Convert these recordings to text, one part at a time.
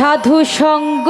সাধু সঙ্গ,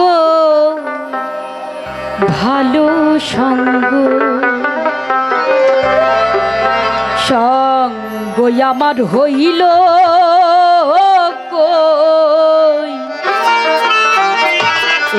ভালো সঙ্গ। সঙ্গ আমার হইল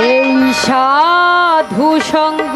এই সাধু সঙ্গ,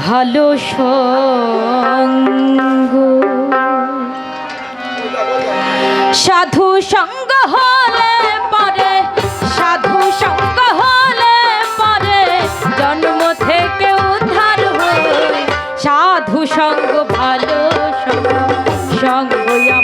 ভালো সঙ্গ। সাধু সঙ্গ হলে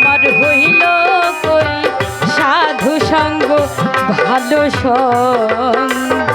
আমার হইল কই? সাধু সঙ্গ ভালো সঙ্গ।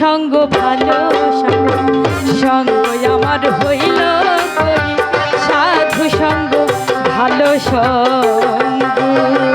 সঙ্গ ভালো সঙ্গ সঙ্গ আমার হইল সাধু সঙ্গ ভালো সঙ্গ।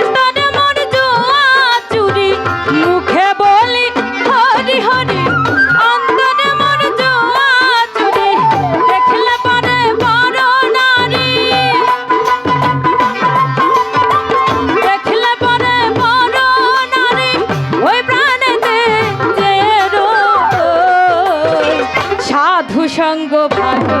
সঙ্গ ভালো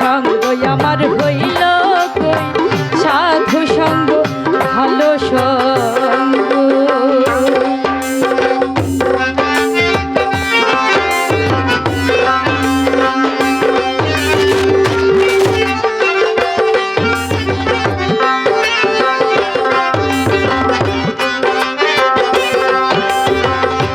সঙ্গ আমার হইল সাধু সঙ্গ ভালো সঙ্গ।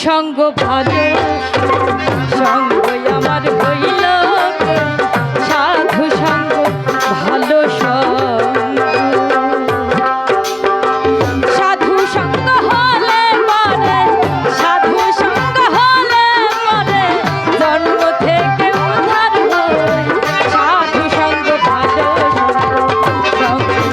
সঙ্গ ভালো